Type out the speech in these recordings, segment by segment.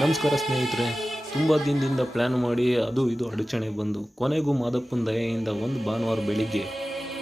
ನಮಸ್ಕಾರ ಸ್ನೇಹಿತರೆ. ತುಂಬ ದಿನದಿಂದ ಪ್ಲ್ಯಾನ್ ಮಾಡಿ ಅದು ಇದು ಅಡಚಣೆ ಬಂದು ಕೊನೆಗೂ ಮಾದಪ್ಪನ ದಯೆಯಿಂದ ಒಂದು ಭಾನುವಾರ ಬೆಳಿಗ್ಗೆ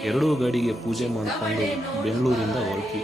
ಎರಡೂ ಗಾಡಿಗೆ ಪೂಜೆ ಮಾಡಿಕೊಂಡು ಬೆಂಗಳೂರಿಂದ ಹೊರಟ್ವಿ.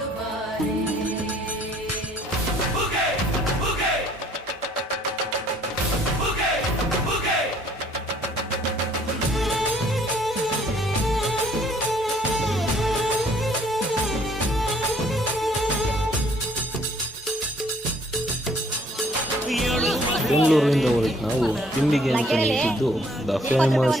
ಹೊರಟು ನಾವು ತಿಂಡಿಗೆ ಅಂತ ನಿಂತಿದ್ದು ದ ಫೇಮಸ್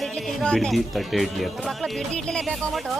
ಬಿಡ್ದಿ ತಟ್ಟೆ ಇಡ್ಲಿ ಹತ್ರ. ಬಿಡ್ದಿ ಇಡ್ಲಿನೇ ಬೇಕು ಅಂದ್ಬಿಟ್ಟು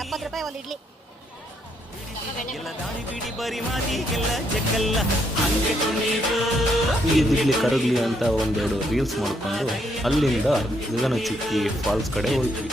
ಎಪ್ಪತ್ತು ರೂಪಾಯಿ ಒಂದು ಇಡ್ಲಿ. ಇಡ್ಲಿ ಕರಗಲಿ ಅಂತ ಒಂದೆರಡು ರೀಲ್ಸ್ ಮಾಡಿಕೊಂಡು ಅಲ್ಲಿಂದ ಗಗನಚುಕ್ಕಿ ಫಾಲ್ಸ್ ಕಡೆ ಹೊರಟ್ವಿ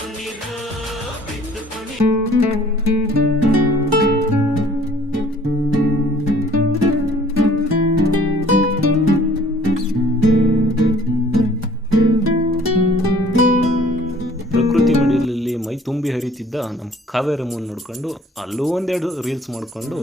ನಮ್ಮ ಮೂಲ್ ನೋಡ್ಕೊಂಡು ಅಲ್ಲೂ ಒಂದೆರಡು ರೀಲ್ಸ್ ಮಾಡಿಕೊಂಡು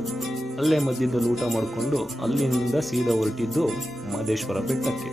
ಅಲ್ಲೇ ಮಧ್ಯದಲ್ಲಿ ಊಟ ಮಾಡಿಕೊಂಡು ಅಲ್ಲಿಂದ ಸೀದಾ ಹೊರಟಿದ್ದು ಮಹದೇಶ್ವರ ಬೆಟ್ಟಕ್ಕೆ.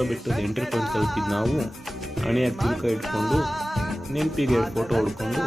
ಮಾದೇಶ್ವರ ಬೆಟ್ಟದ ಎಂಟ್ರಿ ಪಾಯಿಂಟ್ ತಲುಪಿದ್ದು ನಾವು ಹಣೆಯ ತಿರುಕ ಇಟ್ಕೊಂಡು ನೆನಪಿಗೆ ಫೋಟೋ ಹೊಡ್ಕೊಂಡು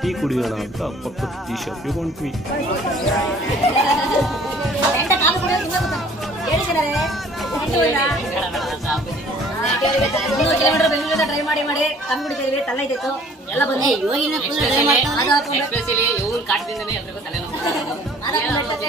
ಟೀ ಕುಡಿಯೋಣ ಅಂತ ಪಕ್ಕದ ಟೀ ಶಾಪಿಗೆ ಹೊಂಟ್ವಿ. ಕಿಲೋಮೀಟರ್ ಬೆಂಗಳೂರಿಂದ ಡ್ರೈವ್ ಮಾಡಿ ಮಾಡಿ ಕಮ್ಮಿ ಕುಡಿತಿದ್ವಿ ತಲೆ ಇದ್ದಿತ್ತು ಎಲ್ಲ ಬಂದು ಇವಾಗಿನ ಕಾಟದಿಂದನೇ ಎಲ್ರಿಗೂ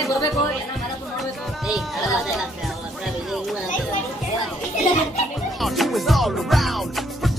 ನೋಡ್ಬೇಕು.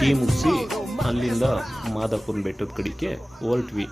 ಟೀ ಮುಗಿಸಿ ಅಲ್ಲಿಂದ ಮಾದಪ್ಪನ ಬೆಟ್ಟದ ಕಡಿಕೆ ಹೊರಟ್ವಿ.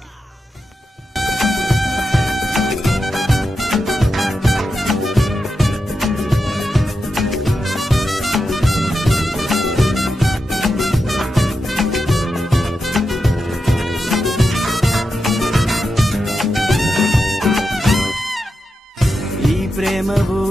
ಈ ಪ್ರೇಮವು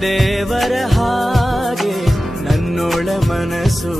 ದೇವರ ಹಾಗೆ ನನ್ನೊಳ ಮನಸ್ಸು,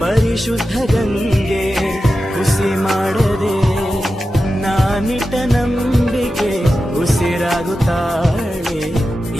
ಪರಿಶುದ್ಧ ಗಂಗೆ ಕುಸಿ ಮಾಡದೆ, ನಾನಿಟ್ಟ ನಂಬಿಕೆ ಉಸಿರಾಗುತ್ತಾಳೆ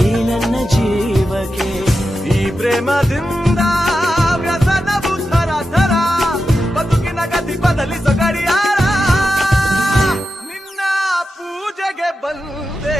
ಈ ನನ್ನ ಜೀವಕ್ಕೆ. ಈ ಪ್ರೇಮದಿಂದ ವ್ಯಸನವು ಥರ ಧರ ಬದುಕಿನ ಗತಿ ಬದಲಿಸ ಗಡಿಯಾರ. ನಿನ್ನ ಪೂಜೆಗೆ ಬಂದೆ.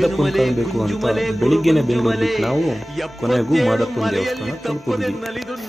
ಮಾದಪ್ಪನ ಕಾಣಬೇಕು ಅಂತ ಬೆಳಿಗ್ಗೆನೆ ಬೆಂಗಳೂರು ನಾವು ಕೊನೆಗೂ ಮಾದಪ್ಪನ ದೇವಸ್ಥಾನ ತಲುಪಿದ್ವಿ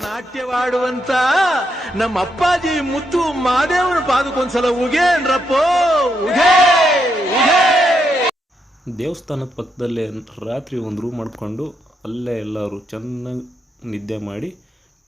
ನಾಟ್ಯವಾಡುವಂತ ನಮ್ಮ ಅಪ್ಪಾಜಿ ಮುತ್ತು ಮಾದೇವನ ಪಾದಕ್ಕೊಂದ್ಸಲ ಉಗೇನ್ರಪ್ಪೋ ಉಗೇ ಉಗೇ. ದೇವಸ್ಥಾನದ ಪಕ್ಕದಲ್ಲೇ ರಾತ್ರಿ ಒಂದು ರೂಮ್ ಮಾಡಿಕೊಂಡು ಅಲ್ಲೇ ಎಲ್ಲರೂ ಚೆನ್ನಾಗಿ ನಿದ್ದೆ ಮಾಡಿ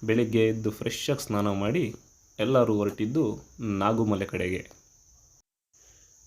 ಬೆಳಿಗ್ಗೆ ಎದ್ದು ಫ್ರೆಶ್ ಆಗಿ ಸ್ನಾನ ಮಾಡಿ ಎಲ್ಲರೂ ಹೊರಟಿದ್ದು ನಾಗುಮಲೆ ಕಡೆಗೆ.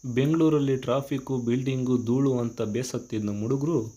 ಬೆಂಗಳೂರಲ್ಲಿ ಟ್ರಾಫಿಕ್ಕು ಬಿಲ್ಡಿಂಗು ಧೂಳು ಅಂತ ಬೇಸತ್ತಿದ್ದ ಮುಡುಗರು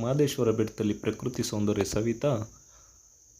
ಮಾದೇಶ್ವರ ಬೆಟ್ಟದಲ್ಲಿ ಪ್ರಕೃತಿ ಸೌಂದರ್ಯ ಸವಿತಾ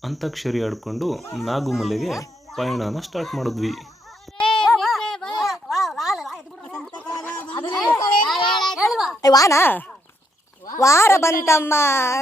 ಅಂತಾಕ್ಷರಿ ಆಡಿಕೊಂಡು ನಾಗುಮಲೆಗೆ ಪಯಣನ ಸ್ಟಾರ್ಟ್ ಮಾಡಿದ್ವಿ. ವಾರ ಬಂತಮ್ಮ.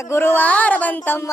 ಗುರುವಾರ ಬಂತಮ್ಮ.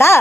ದಾ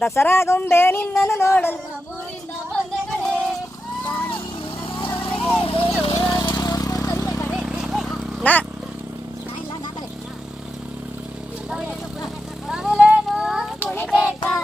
ದಸರಾ ಗೊಂಬೆ ನಿನ್ನನ್ನು ನೋಡಲು ನಾ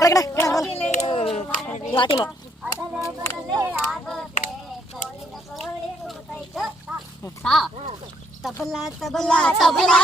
ಕೆಳಗಡೆ, ಕೆಳಗಡೆ ಬರೋದು. ಇದು ಆ ಟೀಮು. ತಬಲಾ ತಬಲಾ ತಬಲಾ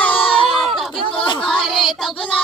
ಮಾರೆ ತಬಲಾ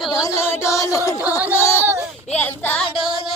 डोल डोल डोल यांचा डोल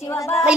शिवबाई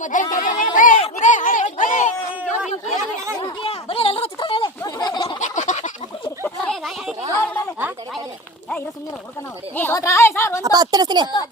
ಮುದ್ದೆ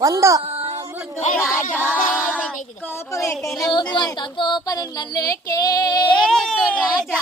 ಒಂದು ಕೋಪ ನಲ್ಲೇಕೆ ರಾಜ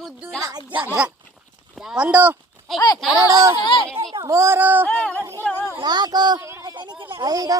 ಮುದ್ದು ರಾಜ ಒಂದು ಎರಡು ಮೂರು ನಾಲ್ಕು ಐದು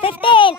ಫಿಫ್ಟೀನ್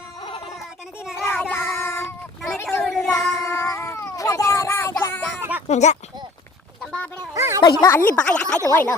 ಅಲ್ಲಿ ಬಾ ಯಾಕೆ ಆಯ್ತು ಹೋಯ್ಲು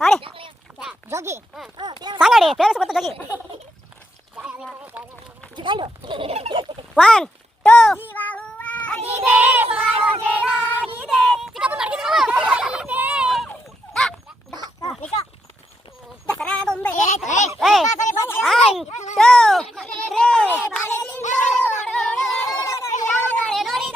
ಆಡಿ ಜೋಗಿ ಸಾಂಗಾಡಿ ಫೇಮಸ್ ಗೊತ್ತು Jogi one two one two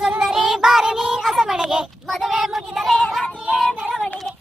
ಸುಂದರಿ ಬಾರಿ ನೀ ಅಸಮಣೆಗೆ ಮದುವೆ ಮುಗಿದರೆ ರಾತ್ರಿಯೇ ಮೆರವಣಿಗೆ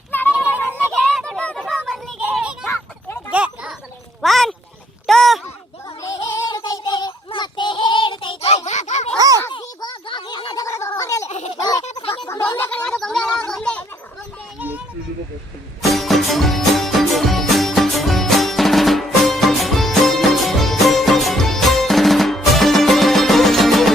ಒನ್ ಟೂ ಗೊಂಬೆ ಹೇಳುತ್ತೈತೆ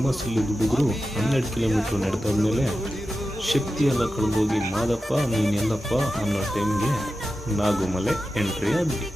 ಹುಮ್ಮಸ್ಸಲ್ಲಿ ದುಡಿದ್ರು ಹನ್ನೆರಡು ಕಿಲೋಮೀಟ್ರ್ ನಡೆದಾದ್ಮೇಲೆ ಶಕ್ತಿ ಎಲ್ಲ ಕಳೆದೋಗಿ ಮಾದಪ್ಪ ನೀನೆಲ್ಲಪ್ಪ ಅನ್ನೋ ಟೈಮ್ಗೆ ನಾಗುಮಲೆ ಎಂಟ್ರಿ ಆದ್ವಿ.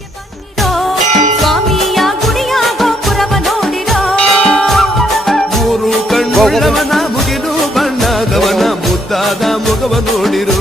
ಸ್ವಾಮಿಯ ಗುಡಿಯ ಗೋಪುರವ ನೋಡಿರೋ. ಮೂರು ಕಣ್ಣುಳ್ಳವನ ಮುಗಿಲು ಬಣ್ಣದವನ ಮುದ್ದಾದ ಮುಖವ ನೋಡಿರೋ.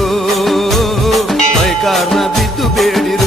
ಮೈಕಾರ್ನ ಬಿದ್ದು ಬೇಡಿರೋ.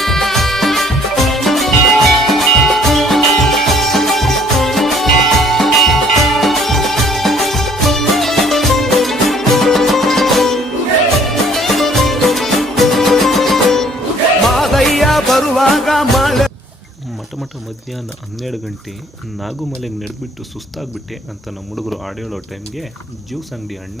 ಹನ್ನೆರಡು ಗಂಟೆ ನಾಗುಮಲೆಗೆ ನಡೆದ್ಬಿಟ್ಟು ಸುಸ್ತಾಗ್ಬಿಟ್ಟೆ ಅಂತ ನಮ್ಮ ಹುಡುಗರು ಆಡೇಳೋ ಟೈಮ್ಗೆ ಜ್ಯೂಸ್ ಅಂಗಡಿ ಅಣ್ಣ.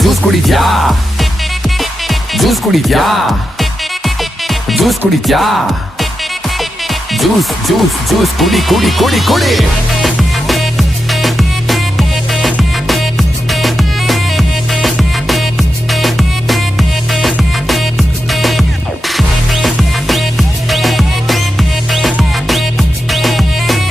ಜ್ಯೂಸ್ ಕುಡಿದ್ಯಾ? ಜ್ಯೂಸ್ ಕುಡಿದ್ಯಾ? ಜ್ಯೂಸ್ ಕುಡಿದ್ಯಾ? ಜ್ಯೂಸ್ ಜ್ಯೂಸ್ ಜ್ಯೂಸ್, ಕುಡಿ ಕುಡಿ ಕುಡಿ ಕುಡಿ.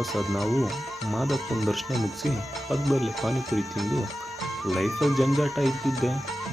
ವಾಪಸ್ಸಾದ ನಾವು ಮಾದಪ್ಪನ ದರ್ಶನ ಮುಗಿಸಿ ಪಕ್ಕದಲ್ಲಿ ಪಾನಿಪುರಿ ತಿಂದು ಲೈಫಲ್ಲಿ ಜಂಜಾಟ ಇದ್ದಿದ್ದೆ,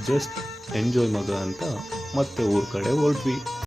ಜಸ್ಟ್ ಎಂಜಾಯ್ ಮಗ ಅಂತ ಮತ್ತೆ ಊರ ಕಡೆ ಹೊರಟ್ವಿ.